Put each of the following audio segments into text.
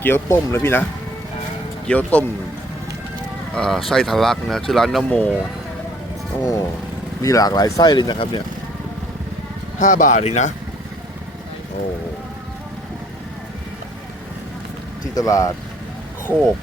เกี๊ยวต้มนะพี่นะ เกี๊ยวต้มอ่าไส้ทะลักนะชื่อร้านนโม โอ้มีหลากหลายไส้เลยนะครับเนี่ยห้าบาทเองนะ โอ้ที่ตลาดโคก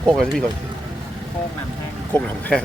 โคกอะไรนะพี่ก่อนโค้งน้ำแห้งโคกหนำแท่ง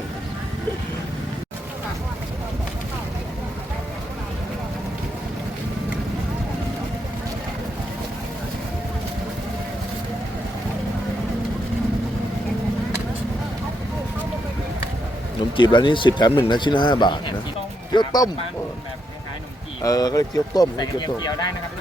นมจีบร้านนี้สิบแถมหนึ่งนะชิ้นละห้าบาทแถมนะ เกี๊ยวต้มเกี๊ยวต้มบ้านแบบคล้ายๆขนมจีบเออก็เลยเกี๊ยวต้มใส่เกี๊กยวระต้มเทียมเจียวได้นะครับ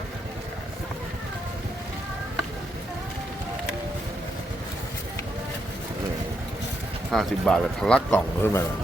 ห้าสิบบาทแบบทะลักกล่องขึ้นมาเลย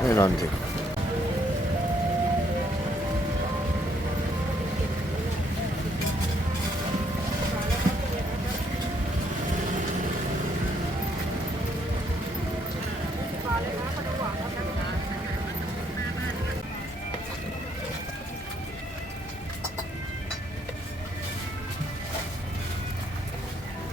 แน่นอนจริง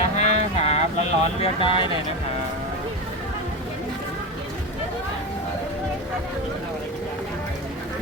ละห้าครับร้อนๆเลือกได้เลยนะครับ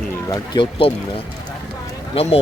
นี่ร้านเกี๊ยวต้มนะน้ำโม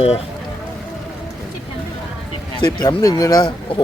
สิบแถมสิบแถมหนึ่งเลยนะ โอ้โห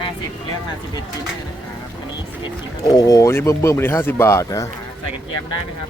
ห้าสิบเลือกมาสิบเอ็ดชิ้นเลยนะครับอันนี้สิบเอ็ดชิ้นโอ้โห นี่เบิ่มเบิ่มๆอันนี้ห้าสิบบาทนะ ใส่กระเทียมได้ไหมครับ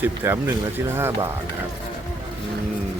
สิบแถมหนึ่งนะชิ้นละห้าบาทนะครับ อืม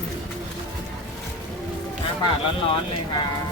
ห้าบาทร้อนๆเลยครับ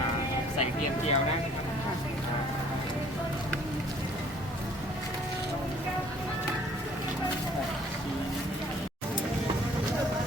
อ่าใส่กระเทียมเจียวได้ไหมครับ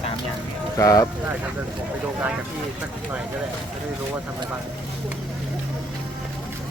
สามอย่างครับได้ครับเดี๋ยวผมไปดูงานกับพี่สักหน่อยก็ได้จะได้รู้ว่าทำอะไรบ้าง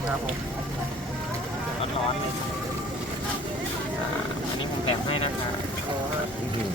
ครับผมร้อนๆเลย อ่าอันนี้ผมแถมให้นะครับเอาฮะอื้อหือ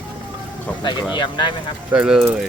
ขอบคุณใส่กระคเทียรับมได้ไหมครับ ได้เลย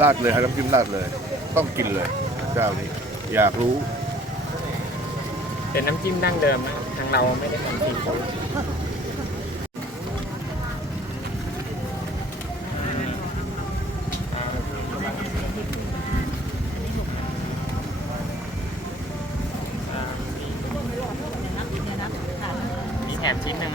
ราดเลยครับน้ำจิ้มราดเลย ต้องกินเลยเจ้านี้ อยากรู้เป็นน้ำจิ้มดั้งเดิมนะครับทางเราไม่ได้ทำซีฟู้ด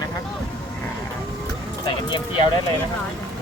นะครับ ใส่กระเทียมเจียวได้เลยนะครับ